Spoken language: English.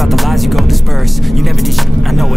about the lies you go disperse. You never did shit, I know